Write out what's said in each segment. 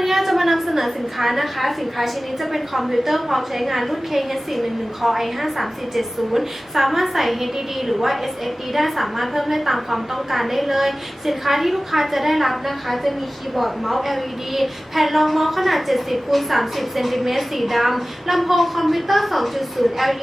ันนี้จะมานำเสนอสินค้านะคะ สินค้าชิ้นนี้จะเป็นคอมพิวเตอร์พร้อมใช้งานรุ่น KH411 Core i53470 สามารถใส่ HDD หรือว่า SSD ได้สามารถเพิ่มได้ตามความต้องการได้เลย สินค้าที่ลูกค้าจะได้รับนะคะ จะมีคีย์บอร์ดเมาส์ LED แผ่นรองเมาส์ขนาด 70คูณ30เซนติเมตรสีดำลำโพงคอมพิวเตอร์ 2.0 LED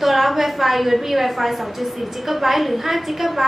ตัวรับ Wi-Fi USB Wi-Fi 2.4 GB หรือ 5 GB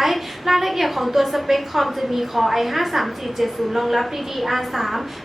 รายละเอียดของตัวสเปคคอมจะมี Core i53470 รองรับ DDR3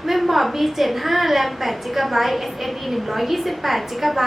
เมมบอร์ด B75 RAM 8 GB SSD 128 GB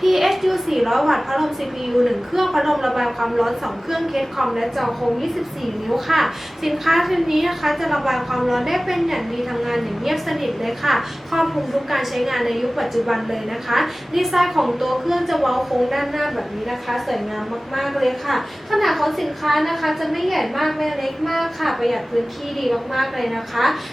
PSU 400 วัตต์พัดลม CPU 1 เครื่องพัดลมระบายความร้อน 2 เครื่องเคสคอมและจอโคม24 นิ้วค่ะ สินค้าชิ้นนี้นะคะจะระบายความร้อนได้เป็นอย่างดีทำงานอย่างเงียบสนิทเลยค่ะครอบคลุมทุกการใช้งานในยุคปัจจุบันเลยนะคะ ดีไซน์ของตัวเครื่องจะเว้าโค้งด้านหน้าแบบนี้นะคะ สวยงามมากๆเลยค่ะ ขนาดของสินค้านะคะ จะไม่ใหญ่มากไม่เล็กมากค่ะ ประหยัดพื้นที่ดีมากๆเลยนะคะ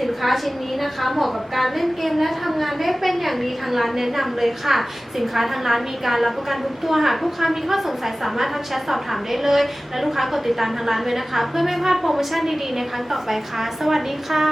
สินค้าชิ้นนี้นะคะ เหมาะกับการเล่นเกมและทำงานได้เป็นอย่างดีทางร้านแนะนำเลยค่ะ สินค้าทางร้านมีการรับประกันทุกตัวหากลูกค้ามีข้อสงสัยสามารถทักแชทสอบถามได้เลย และลูกค้ากดติดตามทางร้านไว้นะคะ เพื่อไม่พลาดโปรโมชั่นดีๆในครั้งต่อไปค่ะ สวัสดีค่ะ